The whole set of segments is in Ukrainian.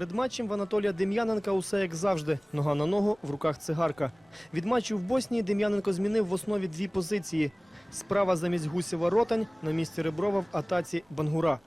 Перед матчем в Анатолія Дем'яненка усе як завжди. Нога на ногу, в руках цигарка. Від матчу в Боснії Дем'яненко змінив в основі дві позиції. Справа замість Гусєва Ротань, на місці Реброва в атаці Бангура.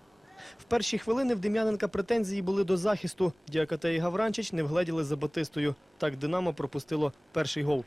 В перші хвилини в Дем'яненка претензії були до захисту. Діакате і Гавранчич не вгледіли за Батистою. Так Динамо пропустило перший гол.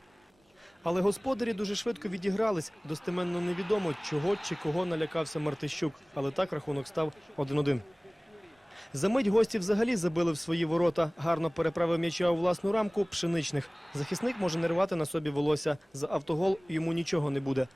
Але господарі дуже швидко відігрались. Достеменно невідомо, чого чи кого налякався Мартищук. Але так рахунок став 1-1. За мить гості взагалі забили в свої ворота. Гарно переправив м'яча у власну рамку пшеничних. Захисник може не рвати на собі волосся. За автогол йому нічого не буде.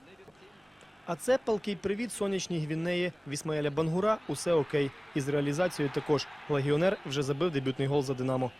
А це палкий привіт сонячній Гвінеї. В Ісмаеля Бангура усе окей. І з реалізацією також. Легіонер вже забив дебютний гол за Динамо.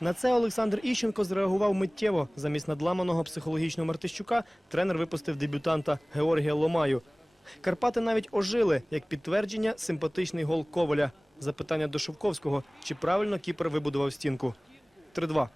На це Олександр Іщенко зреагував миттєво. Замість надламаного психологічного Мартищука тренер випустив дебютанта Георгія Ломаю. Карпати навіть ожили, як підтвердження, симпатичний гол Коваля. Запитання до Шовковського, чи правильно кіпер вибудував стінку. 3-2.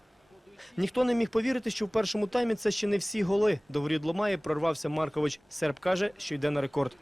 Ніхто не міг повірити, що в першому таймі це ще не всі голи. До воріт Ломаї прорвався Маркович. Серб каже, що йде на рекорд.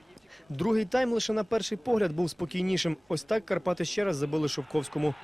Другий тайм лише на перший погляд був спокійнішим. Ось так Карпати ще раз забили Шовковському.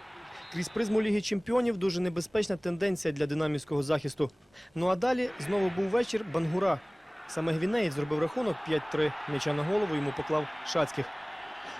Крізь призму Ліги Чемпіонів дуже небезпечна тенденція для динамівського захисту. Ну а далі знову був вечір Бангура. Саме Гвінеєць зробив рахунок 5-3. М'яча на голову йому поклав Шацьких.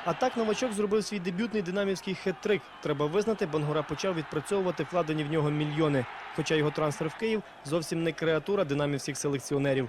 А так новачок зробив свій дебютний динамівський хет-трик. Треба визнати, Бангура почав відпрацьовувати вкладені в нього мільйони. Хоча його трансфер в Київ зовсім не креатура динамівських селекціонерів.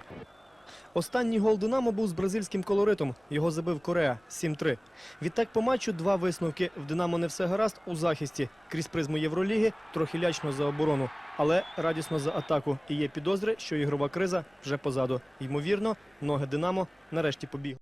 Останній гол Динамо був з бразильським колоритом. Його забив Корея 7-3. Відтак по матчу два висновки. В Динамо не все гаразд у захисті. Крізь призму Євроліги трохи лячно за оборону, але радісно за атаку. І є підозри, що ігрова криза вже позаду. Ймовірно, ноги Динамо нарешті побігли.